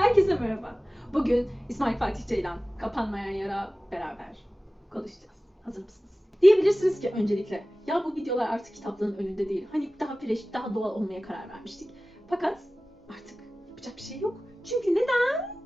Herkese merhaba. Bugün İsmail Fatih Ceylan, Kapanmayan Yara beraber konuşacağız. Hazır mısınız? Diyebilirsiniz ki öncelikle, ya bu videolar artık kitaplığın önünde değil. Hani daha fresh, daha doğal olmaya karar vermiştik. Fakat artık yapacak bir şey yok. Çünkü neden?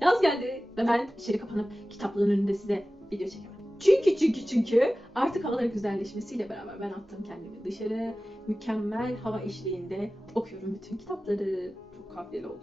Yaz geldi ve ben içeri kapanıp kitaplığın önünde size video çekemedim. Çünkü çünkü çünkü artık havaların güzelleşmesiyle beraber ben attım kendimi dışarı. Mükemmel hava eşliğinde okuyorum bütün kitapları. Çok kafiyeli oldu.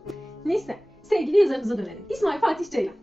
Neyse sevgili yazarımıza dönelim. İsmail Fatih Ceylan.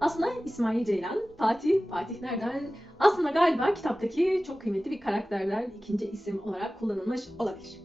Aslında İsmail Ceylan, Fatih, Fatih nereden? Aslında galiba kitaptaki çok kıymetli bir karakterden ikinci isim olarak kullanılmış olabilir.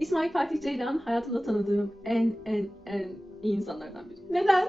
İsmail Fatih Ceylan hayatımda tanıdığım en en en iyi insanlardan biri. Neden?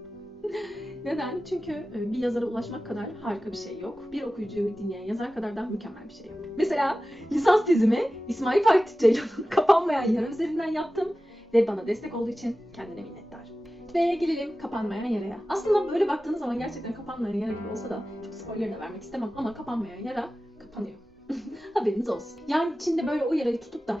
Neden? Çünkü e, bir yazara ulaşmak kadar harika bir şey yok. Bir okuyucuyu dinleyen yazar kadar da mükemmel bir şey yok. Mesela lisans tezimi İsmail Fatih Ceylan'ın kapanmayan yara üzerinden yaptım ve bana destek olduğu için kendine minnettar. Ve gelelim kapanmayan yaraya. Aslında böyle baktığınız zaman gerçekten kapanmayan yara gibi olsa da çok spoiler da vermek istemem ama kapanmayan yara kapanıyor. Haberiniz olsun. Yani içinde böyle o yarayı tutup da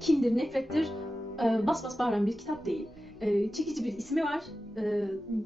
kindir, nefrettir, e, bas bas bağıran bir kitap değil. E, çekici bir ismi var. E,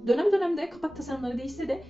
dönem dönemde kapak tasarımları değişse de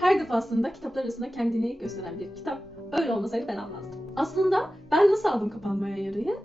her defasında kitaplar arasında kendini gösteren bir kitap. Öyle olmasaydı ben almazdım. Aslında ben nasıl aldım kapanmayan yarayı?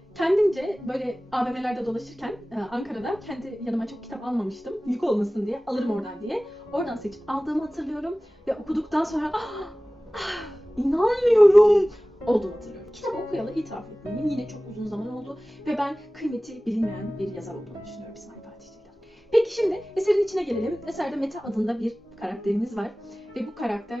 Kendimce böyle AVM'lerde dolaşırken e, Ankara'da kendi yanıma çok kitap almamıştım. Yük olmasın diye, alırım oradan diye. Oradan seçip aldığımı hatırlıyorum ve okuduktan sonra ah, ah, inanmıyorum olduğunu hatırlıyorum. Kitabı okuyalı itiraf etmeliyim. Yine çok uzun zaman oldu ve ben kıymeti bilinmeyen bir yazar olduğunu düşünüyorum İsmail Fatih Ceylan. Peki şimdi eserin içine gelelim. Eserde Mete adında bir karakterimiz var ve bu karakter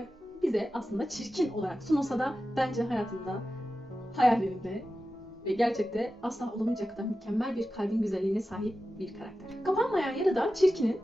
bize aslında çirkin olarak sunulsa da bence hayatımda, hayallerimde ve gerçekte asla olamayacak kadar mükemmel bir kalbin güzelliğine sahip bir karakter. Kapanmayan yarıda çirkinin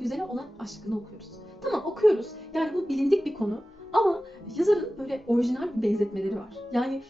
güzele olan aşkını okuyoruz. Tamam okuyoruz. Yani bu bilindik bir konu ama yazarın böyle orijinal benzetmeleri var. Yani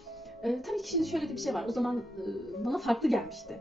e, tabii ki şimdi şöyle de bir şey var. O zaman e, bana farklı gelmişti.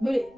Böyle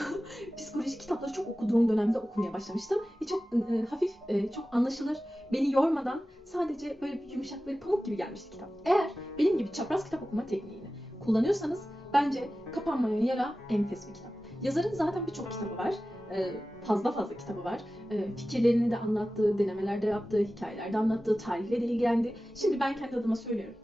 psikolojik kitapları çok okuduğum dönemde okumaya başlamıştım. Ve çok e, hafif, e, çok anlaşılır, beni yormadan sadece böyle bir yumuşak, böyle pamuk gibi gelmişti kitap. Eğer benim gibi çapraz kitap okuma tekniğini kullanıyorsanız bence Kapanmayan Yara enfes bir kitap. Yazarın zaten birçok kitabı var. Ee, fazla fazla kitabı var. Ee, fikirlerini de anlattığı, denemelerde yaptığı, hikayelerde anlattığı, tarihle de ilgilendi. Şimdi ben kendi adıma söylüyorum.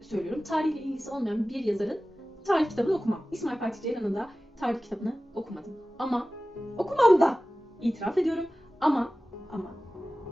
söylüyorum. Tarihle ilgisi olmayan bir yazarın tarih kitabını okumam. İsmail Fatih Ceylan'ın da tarih kitabını okumadım. Ama okumam da itiraf ediyorum. Ama ama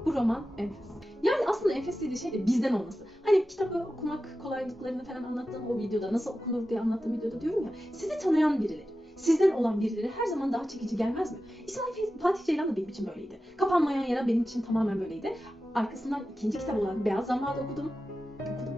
bu roman enfes. Yani aslında enfes dediği şey de bizden olması. Hani kitabı okumak kolaylıklarını falan anlattığım o videoda, nasıl okunur diye anlattığım videoda diyorum ya, sizi tanıyan birileri, sizden olan birileri her zaman daha çekici gelmez mi? İsmail Fatih Ceylan da benim için böyleydi. Kapanmayan yara benim için tamamen böyleydi. Arkasından ikinci kitap olan Beyaz okudum. Okudum.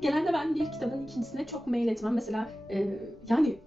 Genelde ben bir kitabın ikincisine çok mail etmem. Mesela e, yani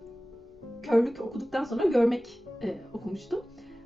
körlük okuduktan sonra görmek e, okumuştum.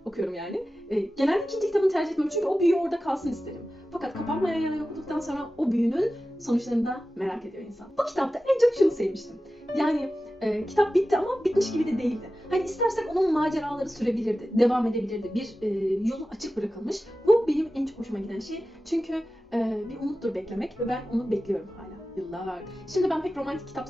Okuyorum yani. E, genelde ikinci kitabını tercih etmem çünkü o büyü orada kalsın isterim. Fakat kapanmayan yarayı okuduktan sonra o büyünün sonuçlarını da merak ediyor insan. Bu kitapta en çok şunu sevmiştim. Yani e, kitap bitti ama bitmiş gibi de değildi. Hani istersek onun maceraları sürebilirdi, devam edebilirdi. Bir e, yolu açık bırakılmış. Bu benim en çok hoşuma giden şey. Çünkü e, bir umuttur beklemek ve ben onu bekliyorum hala yıllardır. Şimdi ben pek romantik kitap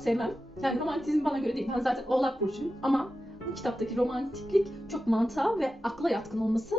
sevmem. Yani romantizm bana göre değil. Ben zaten oğlak burcuyum ama bu kitaptaki romantiklik çok mantığa ve akla yatkın olması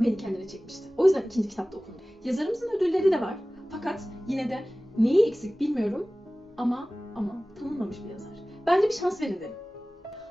beni kendine çekmişti. O yüzden ikinci kitapta okudum. Yazarımızın ödülleri de var. Fakat yine de neyi eksik bilmiyorum ama ama tanınmamış bir yazar. Bence bir şans verin derim.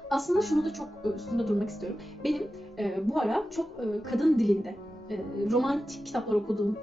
Aslında şunu da çok üstünde durmak istiyorum. Benim e, bu ara çok e, kadın dilinde e, romantik kitaplar okuduğum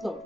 doğru.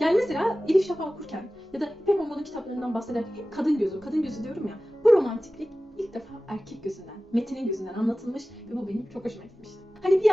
yani mesela Elif Şafak okurken ya da İpek Ongo'nun kitaplarından bahsederken hep kadın gözü, kadın gözü diyorum ya. Bu romantiklik ilk defa erkek gözünden, Metin'in gözünden anlatılmış ve bu benim çok hoşuma gitmişti. Hani bir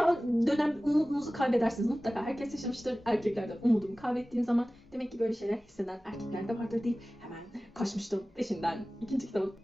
dönem umudunuzu kaybedersiniz mutlaka. Herkes yaşamıştır erkeklerden umudunu kaybettiğin zaman. Demek ki böyle şeyler hisseden erkekler de vardır deyip hemen koşmuştum peşinden. ikinci kitabı.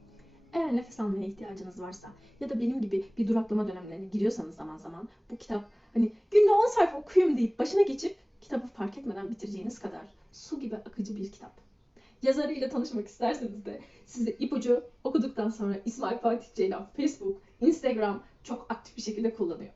Eğer nefes almaya ihtiyacınız varsa ya da benim gibi bir duraklama dönemlerine giriyorsanız zaman zaman bu kitap hani günde 10 sayfa okuyayım deyip başına geçip kitabı fark etmeden bitireceğiniz kadar su gibi akıcı bir kitap. Yazarıyla tanışmak isterseniz de size ipucu okuduktan sonra İsmail Fatih Ceylan Facebook, Instagram çok aktif bir şekilde kullanıyor.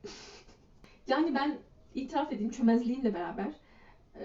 yani ben itiraf edeyim çömezliğimle beraber e,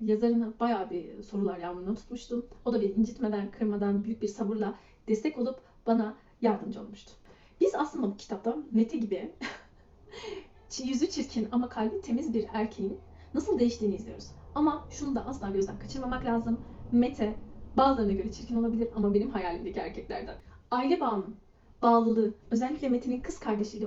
yazarına bayağı bir sorular yağmuruna tutmuştum. O da beni incitmeden, kırmadan, büyük bir sabırla destek olup bana yardımcı olmuştu. Biz aslında bu kitapta Mete gibi Yüzü çirkin ama kalbi temiz bir erkeğin nasıl değiştiğini izliyoruz. Ama şunu da asla gözden kaçırmamak lazım. Mete bazılarına göre çirkin olabilir ama benim hayalimdeki erkeklerden. Aile bağının bağlılığı, özellikle Mete'nin kız kardeşiyle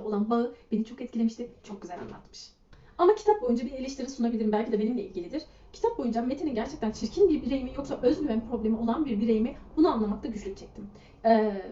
olan bağı beni çok etkilemişti. Çok güzel anlatmış. Ama kitap boyunca bir eleştiri sunabilirim. Belki de benimle ilgilidir. Kitap boyunca Mete'nin gerçekten çirkin bir birey mi yoksa özgüven problemi olan bir birey mi bunu anlamakta güçlük çektim. Ee,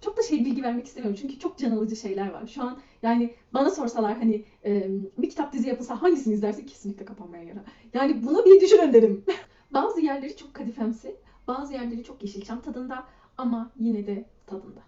çok da şey bilgi vermek istemiyorum çünkü çok can alıcı şeyler var. Şu an yani bana sorsalar hani e, bir kitap dizi yapılsa hangisini izlersin kesinlikle kapanmaya yara. Yani bunu bir düşünün derim. bazı yerleri çok kadifemsi, bazı yerleri çok yeşilçam tadında ama yine de tadında.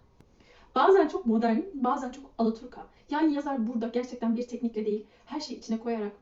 Bazen çok modern, bazen çok alaturka. Yani yazar burada gerçekten bir teknikle değil, her şeyi içine koyarak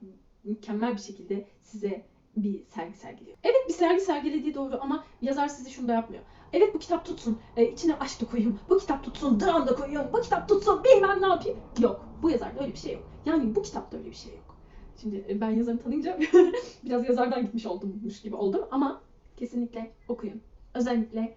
mükemmel bir şekilde size bir sergi sergiliyor. Evet bir sergi sergilediği doğru ama yazar sizi şunu da yapmıyor. Evet bu kitap tutsun, e, içine aşk da koyayım, bu kitap tutsun, dram da koyuyorum, bu kitap tutsun, bilmem ne yapayım. Yok, bu yazarda öyle bir şey yok. Yani bu kitapta öyle bir şey yok. Şimdi e, ben yazarı tanıyınca biraz yazardan gitmiş oldummuş gibi oldum ama kesinlikle okuyun. Özellikle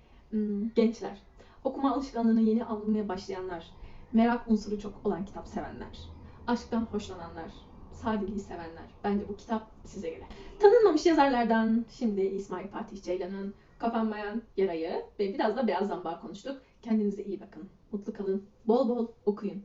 gençler, okuma alışkanlığını yeni almaya başlayanlar, merak unsuru çok olan kitap sevenler, aşktan hoşlananlar, sadeliği sevenler. Bence bu kitap size göre. Tanınmamış yazarlardan şimdi İsmail Fatih Ceylan'ın Kapanmayan Yarayı ve biraz da Beyaz Zamba konuştuk. Kendinize iyi bakın. Mutlu kalın. Bol bol okuyun.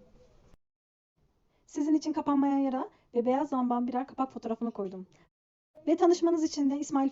Sizin için kapanmayan yara ve beyaz zamban birer kapak fotoğrafını koydum. Ve tanışmanız için de İsmail